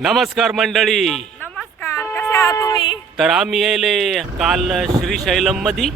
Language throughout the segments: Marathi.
नमस्कार मंडळी. नमस्कार कसे आहात तुम्ही? तर आम्ही यायले काल श्रीशैलममध्ये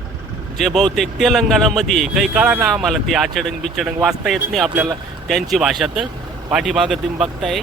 जे बहुतेक तेलंगणामध्ये आहे. काही कळा ना आम्हाला ते आचडंग बिचडंग वाचता येत नाही आपल्याला त्यांची भाषा तर. पाठीमागं तुम्ही बघताय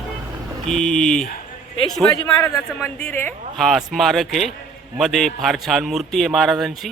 की हे शिवाजी महाराजाचं मंदिर आहे. हा स्मारक आहे. मध्ये फार छान मूर्ती आहे महाराजांची.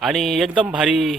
आणि एकदम भारी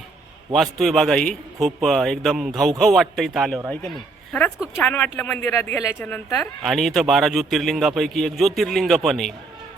वास्तू आहे बघा ही. खूप अं, एकदम घवघव वाटतं इथं आल्यावर आहे का नाही? खरंच खूप छान वाटलं मंदिरात गेल्याच्यानंतर. आणि इथं बारा ज्योतिर्लिंगापैकी एक ज्योतिर्लिंग पण आहे.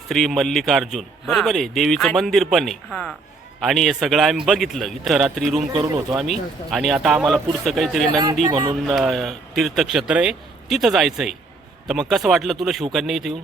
श्री मल्लिकार्जुन. बरोबर आहे? देवीचं मंदिर पण आहे. हा. आणि हे सगळं आम्ही बघितलं. इथं रात्री रूम करून होतो आम्ही. आणि आता आम्हाला पुढचं काहीतरी नंदी म्हणून अं, तीर्थक्षेत्र आहे. तिथं जायचं आहे तर मग कसं वाटलं तुला शिवकन्या इथे येऊन?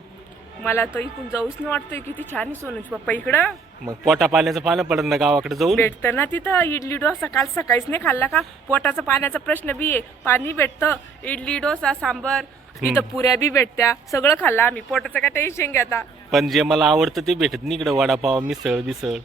मला तर इकून जाऊच नाही वाटतंय किती छान आहे सोनूच पप्पा इकडं. मग पोटा पाण्याचं पानं पडत ना गावाकडे जाऊन? भेटतं ना तिथं इडली डोसा. काल सकाळीच नाही खाल्ला का? पोटाचा पाण्याचा प्रश्न बी आहे. पाणी भेटतं इडली डोसा सांबर इथं पुऱ्या बी भेटत्या. सगळं खाल्लं आम्ही. पोटाचं काय टेन्शन घेता. पण जे मला आवडतं ते भेटत नाही इकडं वडापाव मिसळ बिसळ.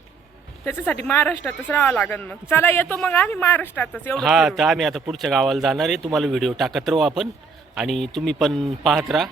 त्याच्यासाठी महाराष्ट्रातच राहावं लागेल मग. चला येतो मग आम्ही महाराष्ट्रातच. एवढं हा फिरून. आम्ही आता पुढच्या गावाला जाणार आहे. तुम्हाला व्हिडिओ टाकत राहू आपण. आणि तुम्ही पण पाहत राहा.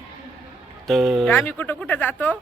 तर आम्ही कुठं कुठं जातो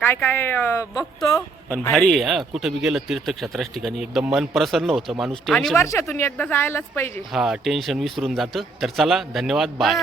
काय काय अं, बघतो. पण भारी आहे हा. कुठं बी गेलं तीर्थक्षेत्राच्या ठिकाणी एकदम मन प्रसन्न होतं माणूस आणि टेन्शन वर्षातून एकदा जायलाच पाहिजे. हा टेन्शन विसरून जातं. तर चला धन्यवाद बाय बाय.